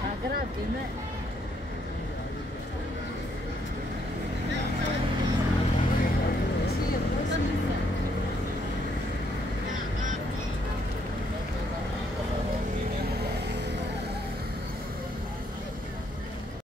Tá grave, né?